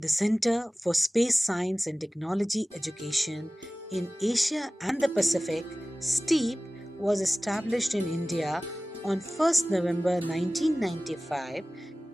The Center for Space Science and Technology Education in Asia and the Pacific, CSSTEAP, was established in India on 1st November 1995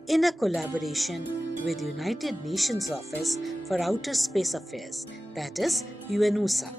in a collaboration with United Nations Office for Outer Space Affairs, that is UNOOSA.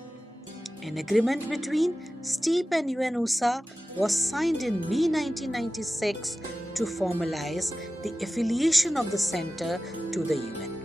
An agreement between CSSTEAP and UNOOSA was signed in May 1996 to formalize the affiliation of the center to the UN.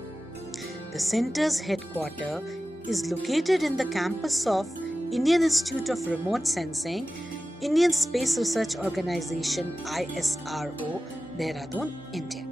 The center's headquarters is located in the campus of Indian Institute of Remote Sensing, Indian Space Research Organization ISRO, Dehradun, India.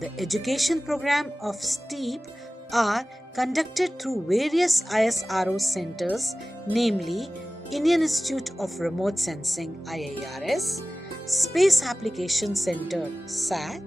The education program of CSSTEAP are conducted through various ISRO centers, namely Indian Institute of Remote Sensing IIRS, Space Application Center SAC,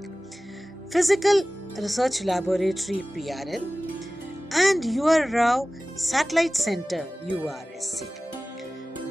Physical Research Laboratory PRL, and UR Rao Satellite Center URSC.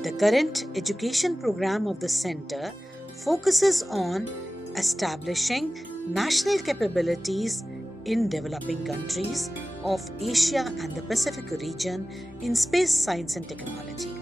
The current education program of the center focuses on establishing national capabilities in developing countries of Asia and the Pacific region in space science and technology.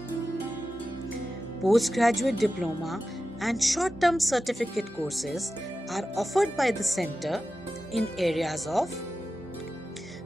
Postgraduate diploma and short term certificate courses are offered by the center in areas of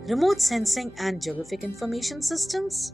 remote sensing and geographic information systems,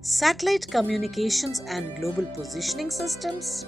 satellite communications and global positioning systems,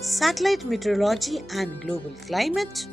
satellite meteorology and global climate,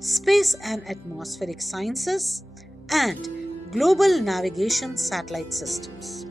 space and atmospheric sciences, and global navigation satellite systems.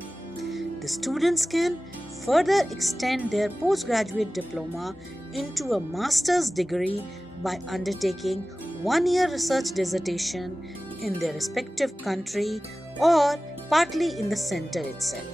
The students can further extend their postgraduate diploma into a master's degree by undertaking one year research dissertation in their respective country or partly in the center itself.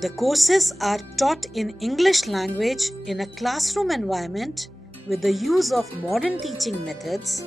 The courses are taught in English language in a classroom environment with the use of modern teaching methods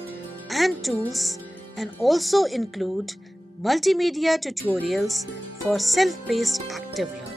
and tools and also include multimedia tutorials for self-paced active learning.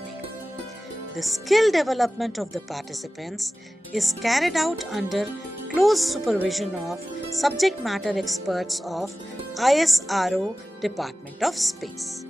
The skill development of the participants is carried out under close supervision of subject matter experts of ISRO Department of Space.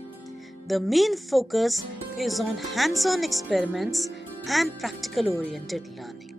The main focus is on hands on experiments and practical oriented learning.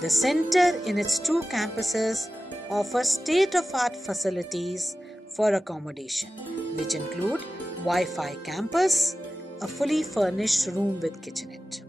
The center, in its two campuses, offers state of art facilities for accommodation, which include Wi Fi campus, a fully furnished room with kitchenette.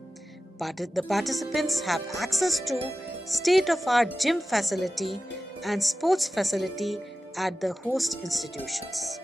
The participants have access to state of art gym facility and sports facility at the host institutions.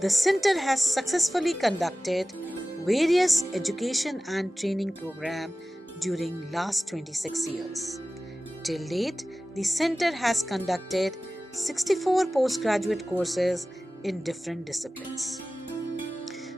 The center has successfully conducted various education and training program during last 26 years. Till date, the center has conducted 64 postgraduate courses in different disciplines.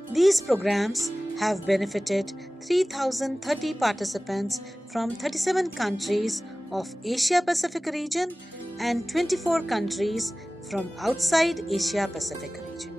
These programs have benefited 3030 participants from 37 countries of Asia Pacific region and 24 countries from outside Asia Pacific region.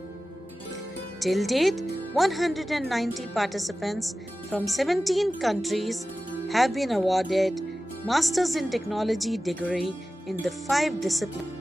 Till date, 190 participants from 17 countries have been awarded Masters in Technology degree in the five disciplines.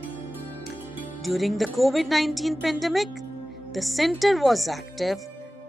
During the COVID 19 pandemic, the center was active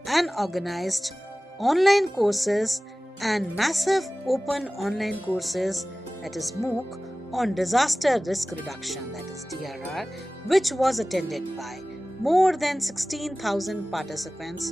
and organized online courses and massive open online courses that is MOOC on disaster risk reduction that is DRR which was attended by more than 16,000 participants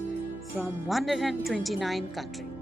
from 129 countries.